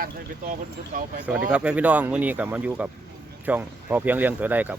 บ้านใช้ไปต่อคนเก่าไปสวัสดีครับแม่พี่น้องวันนี้กลับมาอยู่กับช่องพอเพียงเลี้ยงตัวได้กับ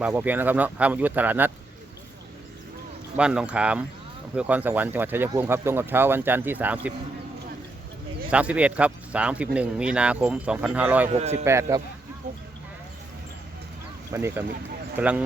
บ่าวพอเพียงนะครับเนาะพามาอยู่ตลาดนัด บ้านหนองขามอำเภอคอนสวรรค์จังหวัดชัยภูมิครับตรงกับเช้าวันจันทร์ที่ 30 31ครับ31 มีนาคม 2568 ครับวันนี้ก็มีกำลัง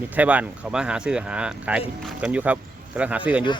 มีไทยบ้านเขามาหาซื้อหาขายกันอยู่ครับกำลังหาซื้อกันอยู่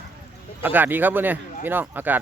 อากาศดีครับวันนี้พี่น้องอากาศ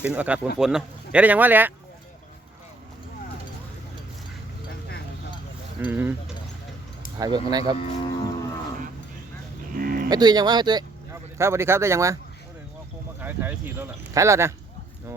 เป็นอากาศฝนๆเนาะเดี๋ยวได้ยังว่าแหละ อืมถ่ายเบื้องข้างในครับไอ้ตุ้ยยังวะไอ้ตุ้ยครับสวัสดีครับได้ยังวะคงมาขายขายทีแล้วล่ะขายแล้วนะโอ้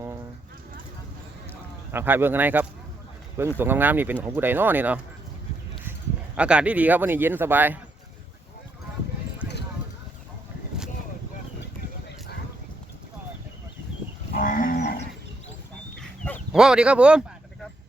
เอาถ่ายเบื้องข้างในครับเบื้องสวยงามๆนี่เป็นของผู้ใดเนาะนี่เนาะอากาศดีดีๆครับวันนี้เย็นสบายโอ้สวัสดีครับผม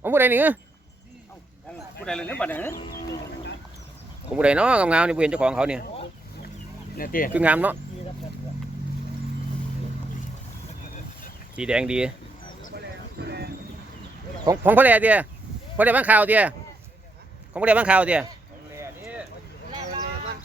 ของผู้ใดนี่ ผู้ใดเลยเนี่ยบัดเนี่ยของผู้ใดเนาะงามๆนี่ผู้เห็นเจ้าของเขาเนี่ยเนี่ยเตี้ยคืองามเนาะสีแดงดี ของของพ่อแหล่เดียพ่อแหล่บ้างข่าวเดียของพ่อแหล่บ้างข่าวเดีย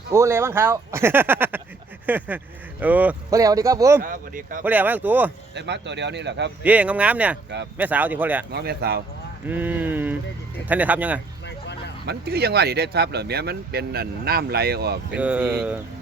โอ้แหล่บ้างข่าวโอ้พ่อแหล่สวัสดีครับผมครับสวัสดีครับพ่อแหล่มาอีกตัวได้มาตัวเดียวนี่แหละครับเย่งามๆเนี่ยครับแม่สาวที่พ่อแหล่น้องแม่สาวอืมท่านได้ทำยังไง มันคือยังว่าดิได้ทับเหรอเมียมันเป็นอันน้ำไหลออกเป็นเออสี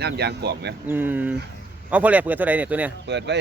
น้ำยางกรอกไหมอืมเอาพ่อแหล่เปิดเท่าไหร่เนี่ยตัวเนี่ยเปิดไว้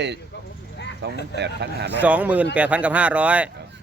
สองแปดพันห้าร้อยสองหมื่นแปดพันกับห้าร้อย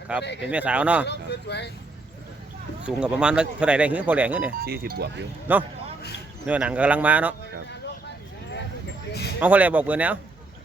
ครับ เป็นแม่สาวเนาะสูงกับประมาณเท่าไหร่ได้เงี้ยพอแหลงเงี้ยเนี่ยสี่สิบบวกอยู่เนาะเนื้อหนังกำลังมาเนาะครับเอาพอแหลบอกเบอร์แนว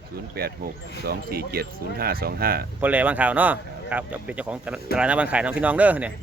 ศูนย์แปดหกสองสี่เจ็ดศูนย์ห้าสองห้าพอแหลบางข่าวเนาะครับจะเป็นเจ้าของตลาดนัดบางขายน้องพี่น้องเด้อเนี่ย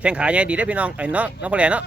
แข่งขายยังไงดีได้อพี่น้องไอ้เนาะน้องพอแหลเนาะ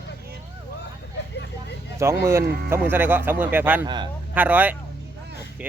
สองหมื่นสองหมื่นเท่าไหร่ก็สองหมื่นแปดพันห้าห้าร้อยโอเค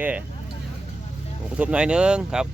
หมูกระทุบหน่อยนึงครับ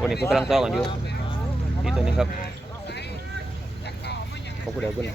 วันนี้เพิ่งกำลังต่อกันอยู่ที่ตัวนี้ครับเขาพูดเดี๋ยวกัน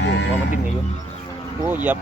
โอ้ว่ามันติดไงอยู่โอ้เหยับ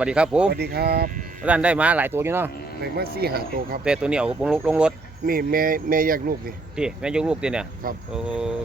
วัสดีครับผสมวัสดีครับร้านได้มาหลายตัวอยู่เนาะในมาซี่หาตัวครับแต่ตัวนี้เอาลงรถลงรถนี่แม่แม่แยกลูกนี่ที่แม่ยกลูกตีเนี่ยครับโอ้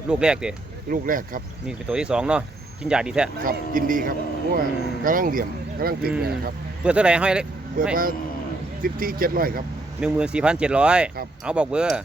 ลูกแรกตีลูกแรกครับนี่เป็นตัวที่สองเนาะกินยาดีแท้ ครับยินดีครับเพราะว่าอืม กำลังเดี่ยมกำลังติดนะครับเปิดเท่าไหร่ให้เลยเปิดมาสิบที่เจ็ดร้อยครับ หนึ่งหมื่นสี่พันเจ็ดร้อยครับ เอาบอกเบอร์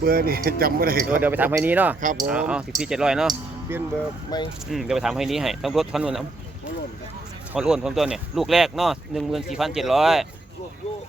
เบอร์นี่ จำไม่ได้คเอรัอบ เดี๋ยวไปทำให้นี้เนาะครับผม เอาสิบสี่เจ็ดร้อยเนาะเปลี่ยนเบอร์ไม่อืมเดี๋ยวไปทำให้นี้ให้ต้องรถทันนู่นนะหัวหล่นครับ ฮอดอ้วนพร้อมต้นเนี่ยลูกแรกเนาะหนึ่งหมื่นสี่พันเจ็ดร้อยลูกลูก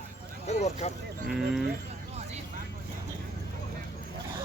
ทั้งรถครับอืม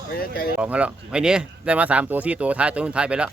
ไม่ใช่ใจของกันแล้วไอ้นี้ได้มาสามตัวสี่ตัวท้ายตัวนู้นท้ายไปแล้ว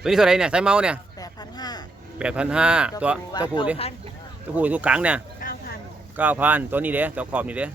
ตัวนี้เท่าไหรเนี่ยไซเมาเนี่ยแปดพันห้าแปดพันห้าตัวตัวผู้ดิตัวผู้ตัวกลางเนี่ยเก้าพันเก้าพันตัวนี้เด้ตัวขอบนี่เด้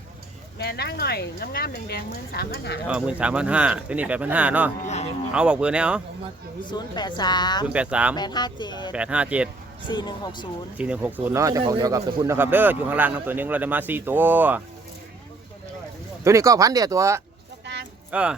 แม่นั่งหน่อยงามๆแดงๆหมื่นสามพันหาเออหมื่นสามพันห้าตัวนี้แปดพันห้าเนาะเอาบอกเบอร์แนวศูนย์แปดสามศูนย์แปดสามแปดห้าเจ็ดแปดห้าเจ็ด สี่หนึ่งหกศูนย์สี่หนึ่งหกศูนย์เนาะเจ้าของเดียวกับตัวพุ่นนะครับเด้ออยู่ข้างล่างน้ำตัวหนึงเราได้มาสี่ตัว ตัวนี้เก้าพันเดียวตัว ตัวกลางเออ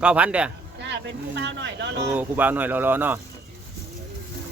เก้าพันเดียว จ้าเป็นผู้เบาหน่อยรอรโอ้อครูบาวหน่อยรอๆเนาะ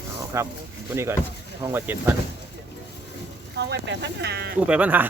เอาครับตัวนี้ก่อนห้องว่าเจ็ดพันห้องไว้แปดพันหาอู้ไปปัญหา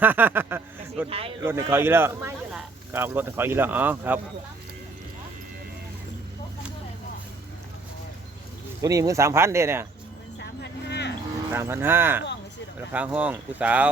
รถรถในคอยอีกแล้วไม่อยู่ละครับรถในคอยอีกแล้วอ๋อครับ ตัวนี้มือสามพันเด้เนี่ย สามพันห้าห้องไม่ซื้อดอกราคาห้องผู้สาว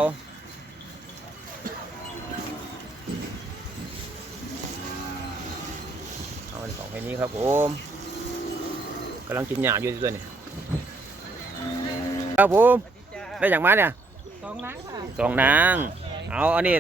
เอาอันสองแค่นี้ครับผมกำลังกินหญ้าอยู่ที่ตัวนี้ครับผมได้อย่างมาเนี่ยสองนังค่ะสองนางเอาอันนี้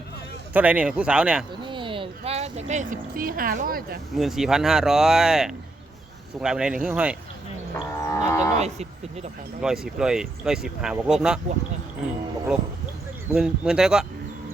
เท่าไหร่นี่ผู้สาวเนี่ยตัวนี้ว่าจะได้สิบสี่ห้าร้อยจ้ะหมื่นสี่พันห้าร้อยสูงรายเป็นไรหนึ่งขึ้นห้อย อืมร้อยสิบขึ้นที่ดอกค่ะร้อยสิบร้อยร้อยสิบหาบวกลบเนาะบวกเนี่ยอืมบวกลบหมื่นหมื่นเท่าไหรก็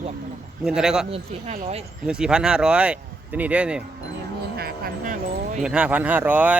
บวกกันนะคะหมื่นเท่าไหรก็ หมื่นสี่ห้าร้อยหมื่นสี่พันห้าร้อยตัวนี้เด้นี่อันนี้หมื่นห้าพันห้าร้อยหมื่นห้าพันห้าร้อย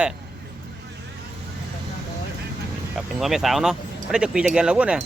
ครับเป็นหัวแม่สาวเนาะไม่ได้จากปีจากเดือนแล้ววุ้นเนี่ย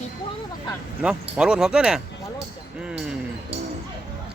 กี่กว่าแล้วนะคะเนาะหัวรุ่นผมตัวเนี่ย หัวโล้นจ้ะอืม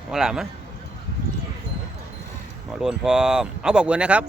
มาหลามะหัวรุ่นพร้อม เอาบอกเบอร์นะครับ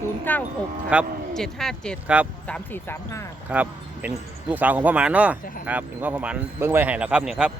ศูนย์เก้าหกครับเจ็ดห้าเจ็ดครับสามสี่สามห้า ครับ เป็นลูกสาวของพ่อหมานเนาะใช่ค่ะ ครับเป็นว่าพ่อหมานเบิ้งไว้ให้แล้วครับเนี่ยครับ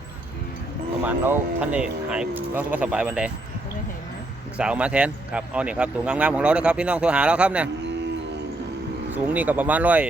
พ่อหมานเราท่านได้หายเราสบายสบายบันไดไม่ได้เห็นนะลูกสาวมาแทนครับเอาเนี่ยครับตัวงามๆของเราเด้อครับพี่น้องโทรหาเราครับเนี่ยสูงนี่ก็ประมาณร้อย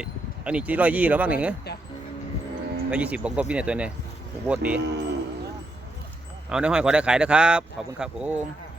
อันนี้จีร้อยยี่แล้วมั้งเนี่ย จ้ะร้อยยี่สิบบวกลบพี่เนี่ยตัวเนี่ยโอ้โหโคตรดี เอาในห้อยขอได้ขายนะครับ ขอบคุณครับผมเอา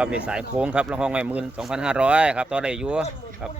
ครับในสายโค้งครับละห้องไว้หมื่นสองพันห้าร้อยครับต่อได้อยู่ครับ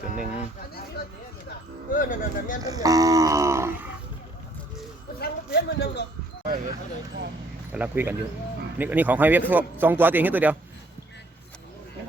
ส่วนหนึ่งเออนั่นน่ะแม่นเพิ่นเนี่ยมันทำบ่เปลี่ยนมันยังดอกกำลังคุยกันอยู่นี่อันนี้ของไฮเว็บสองตัวเตียงนี้ตัวเดียว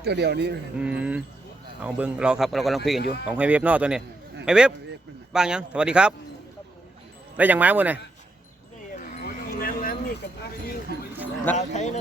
ตัวเดียวนี้อืมเอาเบิ้งเราครับเรากำลังคุยกันอยู่ของไฮเว็บเนอกตัวนี้ไฮเว็บบ้างยังสวัสดีครับ ได้อย่างไม้มือไง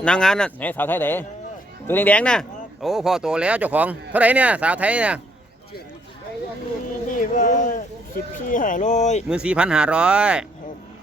นางงานน่ะไหนสาวไทยไหนตัวแดงๆนะโอ้พอโตแล้วเจ้าของเท่าไหร่เนี่ยสาวไทยเนี่ยนี่ว่าสิบสี่ห้าร้อยหมื่นสี่พันห้าร้อย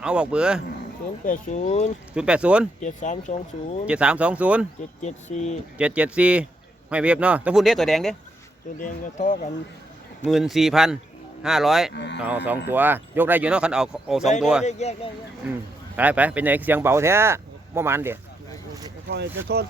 เอาบอกเบอร์ศูนย์แปดศูนย์ศูนย์แปดศูนย์เจ็ดสามสองศูนย์เจ็ดสามสองศูนย์เจ็ดเจ็ดสี่เจ็ดเจ็ดสี่ไฮเว็บเนาะต้องพูดเด้ตัวแดงเด้ตัวแดงก็เท่ากันหมื่นสี่พันห้าร้อยเอาสองตัวยกได้อยู่เนาะคันเอาเอาสองตัวได้แยกได้อืม ไปไปเป็นไงเสียงเบาแท้บ่มันเดียคอยจะโทษ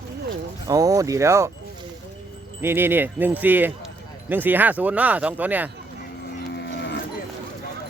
โอ้ดีแล้ว นี่นี่นี่หนึ่งสี่หนึ่งสี่ห้าศูนย์เนาะสองตัวเนี่ย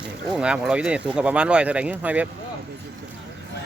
นี่โอ้งามของเราอยู่นี่สูงกับประมาณร้อยเท่าไหร่เงี้ยห้อยเว็บ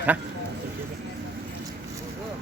ฮะ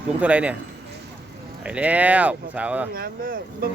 สูงเท่าไหร่เนี่ยไปแล้วสาว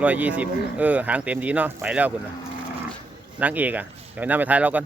ร้อยยี่สิบเออหางเต็มดีเนาะไปแล้วคุณน่ะนางเอกอะเดี๋ยวน้าไปถ่ายเราก่อน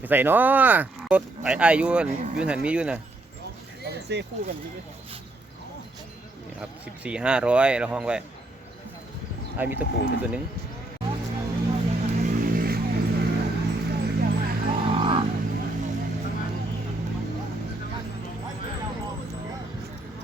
ไปใส่เนาะ รถไอ้ไอ้ายอยูนอยูนหันมีอยู่น่ะเอาไปเซ่คู่กันดีไหมนี่ครับสิบสี่ห้าร้อยเราห้องไว้ไอ้มีตะปูอยู่ตัวหนึง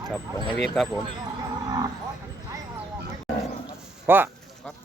ครับของไอเวฟครับผมพ่อ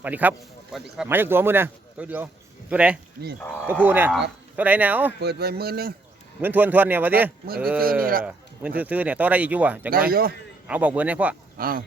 สวัสดีครับสวัสดีครับมาจากตัวมือนะตัวเดียวตัวไหนนี่ตัวผู้เนี่ยครับ ตัวไหนเนี่ยเอ้าเปิดไว้มือนึง เหมือนทวนทวนๆเนี่ยวะดิครับเหมือนซื่อๆนี่ล่ะ เหมือนซื่อๆเนี่ยต่อได้อีกอยู่วะจังได้ไงเยอะเอาบอกเบอร์เนี่ยพ่ออ้าว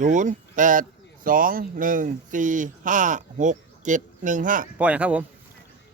ศูนย์แปดสองหนึ่งสี่ห้าหกเจ็ดหนึ่งห้าพ่ออย่างครับผม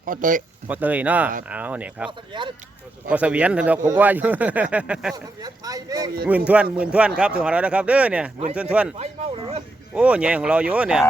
พ่อเตย พ่อเตยเนาะครับ เอาเนี่ยครับพ่อเสวียนท่านบอกผมว่าอยู่ หมื่นทวนหมื่นทวนครับถึงของเรานะครับเด้อเนี่ยหมื่นทวนทวนโอ้แง่ของเราอยู่เนี่ย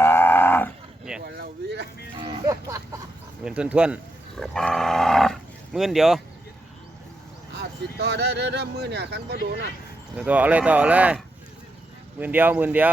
เนี่ยหมื่นทวนทวนห มื่นเดียวอ้าวติดต่อได้เด้อเด้อมือเนี่ยคันบ่โดนอะเดี๋ยวต่อเลยต่อเลยหมื่นเดียวหมื่นเดียว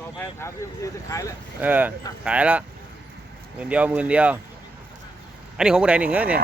ต่อไปถามที่มันจะขายแล้วเออ ขายละหมื่นเดียวหมื่นเดียว อันนี้ของผู้ใดนี่เงี้ยเนี่ย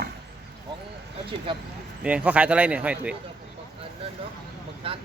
ของเอาชิดครับเนี่ยเขาขายเท่าไหรเนี่ยห้อยตุ๋ยอันนั้นเนาะบักตัน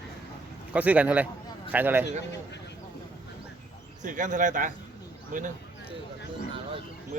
เขาซื้อกันเท่าไหรขายเท่าไหรสื่อกันเท่าไรตามือหนึง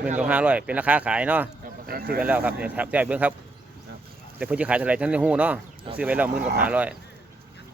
หมื่นสองห้าร้อยเป็นราคาขายเนาะครับ ซื้อกันแล้วครับเนี่ยครับใช่เบื้องครับแต่เพิ่นจะขายเท่าไหรท่านในหูเนาะซื้อไปแล้วหมื่นกับห้าร้อย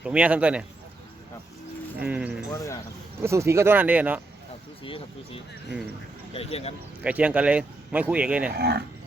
ตัวเมียทำตัวเนี่ยอืมหัวเนื้อครับก็สูสีก็ตัวนั้นเด้เนาะครับซูซีครับซูซีอืมไก่เคียงกันใกล้เคียงกันเลยไม่คู่เอกเลยเนี่ย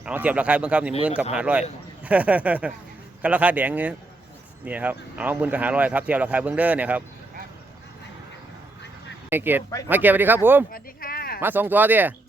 เอาเทียบราคาเบื้องครับนี่หมื่นกับห้าร้อยก็ราคาแดงเนี่ยเนี่ยครับเอาหมื่นกับห้าร้อยครับเทียบราคาเบื้องเด้อเนี่ยครับไม่เกตไม่เกตสวัสดีครับผมสวัสดีค่ะมาสองตัวเดียจ้า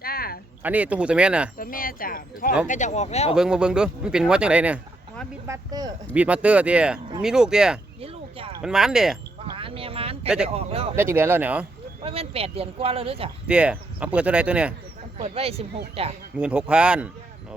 อันนี้ตัวผู้ตัวเมียน่ะตัวแม่จ้าพ่อก็จะออกแล้วมาเบิ้งมาเบิ้งดูมันเป็นงวดจังไดเนี่ยอ๋อบิดบัตเตอร์บีดมาสเตอร์เดียมีลูกเดียนี่ลูกจ้ามันหมันเดียหมานแม่หมานได้ก็จะจะออกแล้วได้จักเดือนแล้วเนี่ยเหรอว่าแม่นแปดเดือนกว่าแล้วหรือจ้ะเดียเอาเปิดตัวใดตัวเนี่ยมันเปิดไว้สิบหกจ้ะหมื่นหกพันโอ้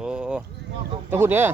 ตัวพูดเดีย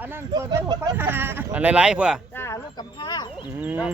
อันนั้นเปิดไว้หกพันห้าอันไรๆพวกจ้าลูกกำพร้าอืม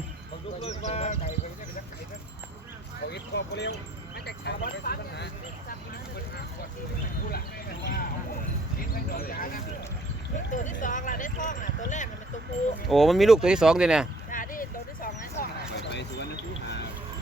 โอ้ มันมีลูกตัวที่สองด้วยนี่ย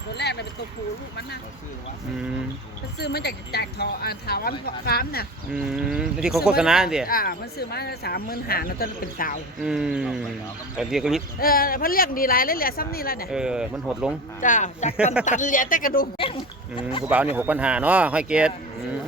ตัวแรกเราเป็นตัวผู้ลูกมันนะอืาซื้อมาจากจากทออ่าถาวันฟาร์มน่ะอืมที่เขาโฆษณาเนี่ยอ่ามันซื้อมาสามหมื่นหานล้นเป็นสาว อืมตอนเดียก็ลิเออมันเรียกดีไรเลยเหลือซ้ำนี่แล้วเนี่ยเออ มันหดลงจ้าจากตันตันเหลือแต่กระดูกอืมผู้บ่าวนี่หกปัญหาเนาะห้อยเกศอืม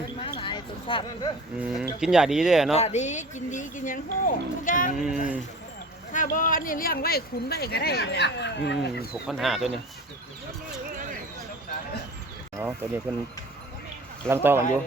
มาหลายตัวทราบอืมกินยาดีด้วยเนาะจ้าดีกินดีกินหยังโหทุกอย่างอืมถ้าบ่อันนี่เลี้ยงไว้ขุนไว้ก็ได้เนี่ยอืมหกปัญหาตัวนี้เอาตัวนี้เพิ่นกำลังต่อกันอยู่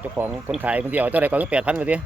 เจ้าของคนขายเพิ่นสิเอาเท่าไหร่ก่อนคือแปดพันไปที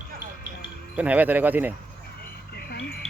เพิ่นให้ไว้เท่าไหร่ก่อนที่นี่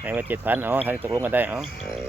ให้ไว้เจ็ดพันเอาทางตกลงกันได้เอา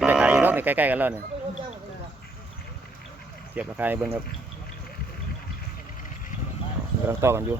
จะขายอยู่รอบในใกล้ๆกันแล้วเนี่ยเทียบราคาให้เบิ่งครับกำลังต่อกันอยู่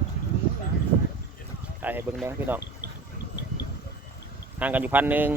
ขายให้เบิ่งได้พี่น้องห่างกันอยู่พันหนึ่ง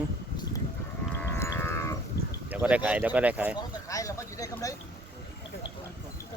เดี๋ยวก็ได้ขายเดี๋ยวก็ได้ขายขายแล้วก็จะได้กำไร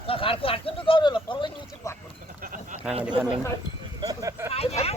ถ้าขาดขาดขึ้นก็ได้หรอกของละยี่สิบบาทห่างกันอยู่พันหนึ่งขายยัง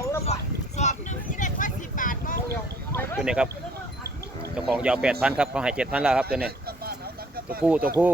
สอบหนึงที่ได้ว่าสิบบาทบ่ตัวนี้ครับเจ้าของยาวแปดพันครับเขาให้เจ็ดพันแล้วครับตัวนี้ตัวผู้ตัวผู้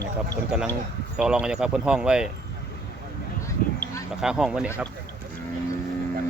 นี่ครับ เพิ่นกำลังต่อรองกันอยู่ครับเพิ่นห้องไว้ราคาห้องวันนี้ครับ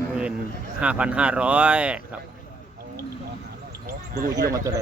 หมื่นห้าพันห้าร้อยครับบรูจีลงมาตัวไหน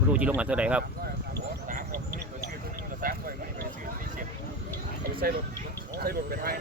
บรูจีลงมาตัวไหนครับใส่รถใส่รถไปไทย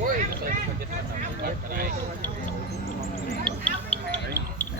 โอ้ยใส่รถเจ็ดพัน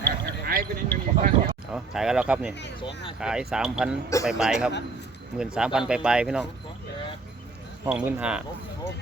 สายไปได้ขายเป็นยังไงบ้างเอาขายกันแล้วครับนี่ สองห้าขายสามพันไปลายๆครับหมื่นสามพันไปลายๆพี่น้อง สองแปดห้องหมื่นห้าลบลบ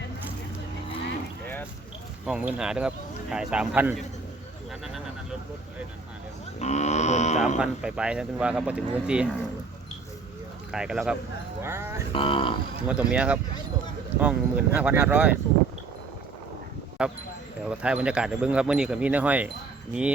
แปดห้องหมื่นห้าด้วยครับ ขายสามพันนั่นนั่นนั่นนั่นรถรถไอ้นั่นมาแล้วหมื่นสามพันไปลายๆท่านเป็นว่าครับพอถึงหมื่นสี่ขายกันแล้วครับว้ายงวดตัวเมียครับ ห้องหมื่นห้าพันห้าร้อยครับเดี๋ยวท้ายบรรยากาศเดี๋ยวเบิ้งครับเมื่อนี้ก็มีน้าห้อย มี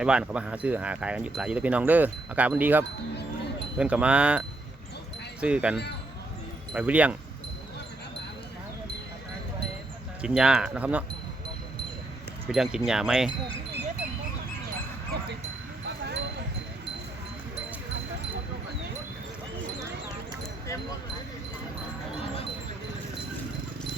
ชาบ้านเขามาหาซื้อหาขายกันอยู่หลายอยู่แล้วพี่น้องเด้ออากาศมันดีครับ เพื่อนกับมาซื้อกัน ไปเลี้ยง กินยานะครับเนาะไปเลี้ยงกินยาไหมเต็มรถเ